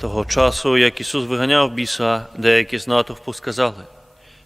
Того часу, як Ісус виганяв біса, деякі з натовпу сказали,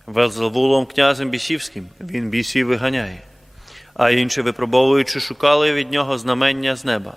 Велзевулом князем бісівським він бісів виганяє, а інші, випробовуючи, шукали від нього знамення з неба.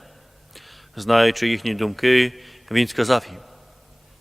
Знаючи їхні думки, він сказав їм,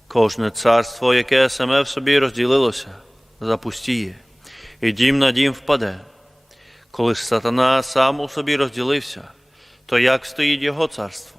кожне царство, яке саме в собі розділилося, запустіє, і дім на дім впаде. Коли ж сатана сам у собі розділився, то як стоїть його царство?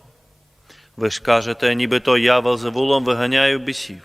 Ви ж кажете, нібито я Велзевулом виганяю бісів.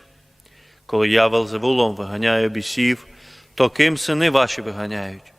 Коли я Велзевулом виганяю бісів, то ким сини ваші виганяють?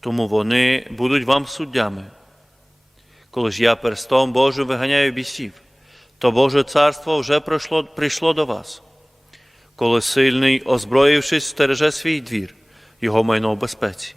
Тому вони будуть вам суддями. Коли ж я перстом Божим виганяю бісів, то Боже царство вже прийшло, прийшло до вас. Коли сильний, озброївшись, стереже свій двір, його майно в безпеці.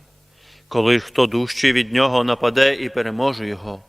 Коли хто дужчий від нього нападе і переможе його,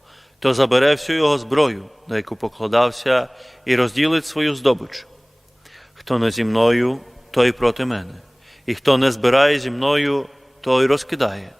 то забере всю його зброю, на яку покладався, і розділить свою здобич. Хто не зі мною, той проти мене, і хто не збирає зі мною, той розкидає.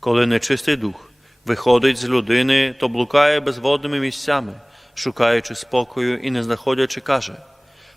Коли нечистий дух виходить з людини, то блукає безводними місцями, шукаючи спокою і не знаходячи, каже: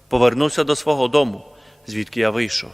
Повернуся до свого дому, звідки я вийшов.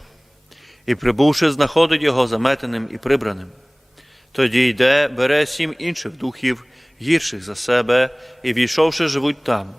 І, прибувши, знаходить його заметеним і прибраним. Тоді йде, бере сім інших духів, гірших за себе, і війшовши, живуть там,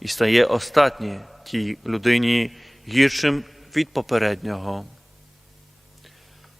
і стає остатнє тій людині гіршим від попереднього.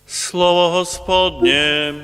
Слово Господнє.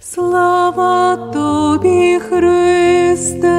Слава тобі, Христе.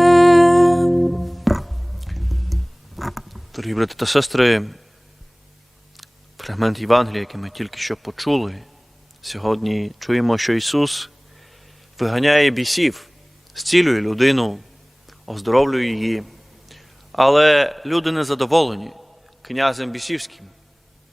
Дорогі брати та сестри, фрагмент Євангелія, який ми тільки що почули, сьогодні чуємо, що Ісус виганяє бісів, зцілює людину, оздоровлює її. Але люди незадоволені князем бісівським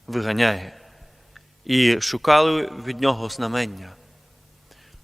виганяє і шукали від нього знамення.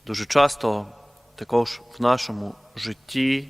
Дуже часто також в нашому житті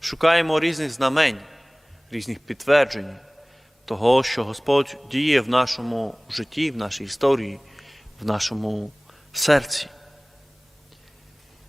шукаємо різних знамень, різних підтверджень того, що Господь діє в нашому житті, в нашій історії, в нашому серці.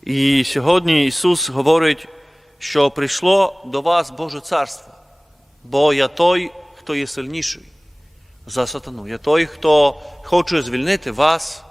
І сьогодні Ісус говорить, що прийшло до вас Боже Царство, бо я той, хто є сильніший за сатану. Я той, хто хоче звільнити вас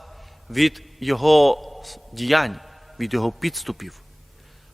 від Його діянь, від Його підступів.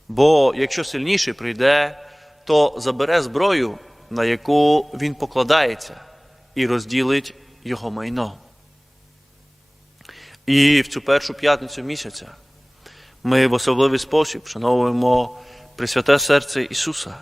Бо якщо сильніший прийде, то забере зброю, на яку він покладається, і розділить його майно. І в цю першу п'ятницю місяця ми в особливий спосіб вшановуємо Пресвяте серце Ісуса,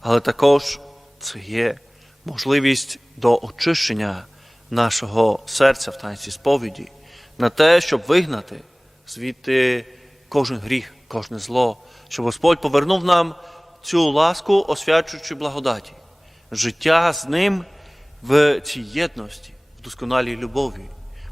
але також це є можливість до очищення нашого серця в танці сповіді, на те, щоб вигнати звідти кожен гріх, кожне зло, щоб Господь повернув нам цю ласку, освячуючи благодаті, життя з ним в цій єдності, в досконалій любові,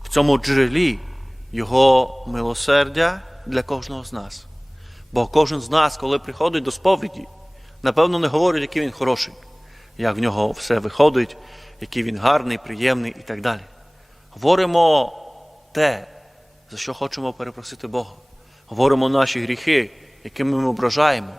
в цьому джерелі Його милосердя для кожного з нас. Бо кожен з нас, коли приходить до сповіді, напевно, не говорить, який він хороший, як в нього все виходить, який він гарний, приємний і так далі. Говоримо те, за що хочемо перепросити Бога. Говоримо наші гріхи, якими ми ображаємо.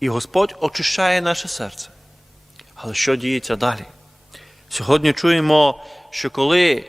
І Господь очищає наше серце. Але що діється далі? Сьогодні чуємо, що коли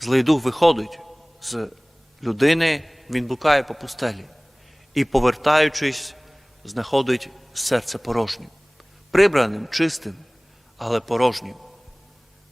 злий дух виходить з людини, він блукає по пустелі і, повертаючись, знаходить серце порожнім, прибраним, чистим, але порожнім.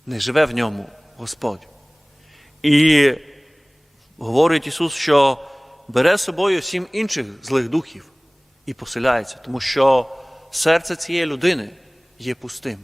Не живе в ньому Господь. І говорить Ісус, що бере з собою сім інших злих духів і поселяється, тому що серце цієї людини є пустим.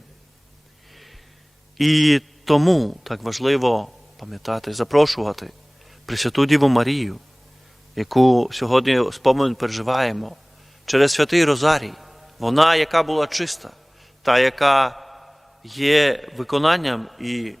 І тому так важливо пам'ятати, запрошувати Пресвяту Діву Марію, яку сьогодні спомин переживаємо, через святий Розарій, вона, яка була чиста, та, яка є виконанням і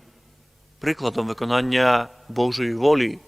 прикладом виконання Божої волі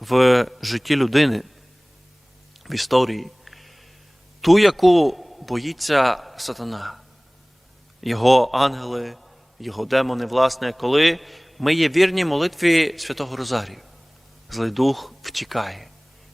в житті людини, в історії, ту, яку боїться сатана, його ангели, його демони, власне, коли ми є вірні молитві Святого Розарію. Злий дух втікає.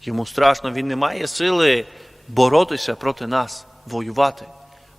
Йому страшно, він не має сили боротися проти нас, воювати.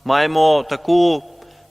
Маємо таку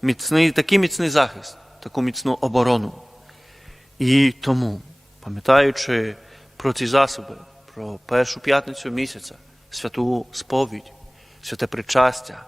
міцний, такий міцний захист, таку міцну оборону. І тому, пам'ятаючи про ці засоби, про першу п'ятницю місяця, святу сповідь, святе причастя,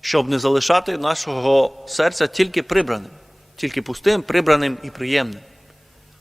щоб не залишати нашого серця тільки прибраним, тільки пустим, прибраним і приємним.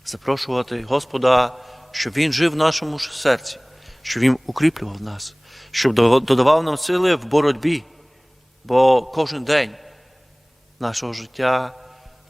Запрошувати Господа, щоб Він жив в нашому серці, щоб Він укріплював нас, щоб додавав нам сили в боротьбі, бо кожен день нашого життя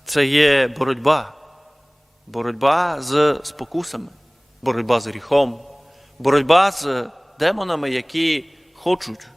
це є боротьба. Боротьба з спокусами, боротьба з гріхом, боротьба з демонами, які хочуть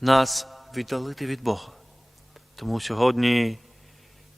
нас віддалити від Бога. Тому сьогодні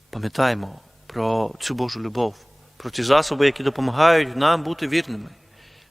пам'ятаємо про цю Божу любов, про ті засоби, які допомагають нам бути вірними,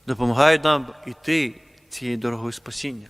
допомагають нам йти цією дорогою спасіння,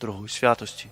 дорогою святості,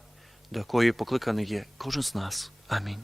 до якої покликаний є кожен з нас. Амінь.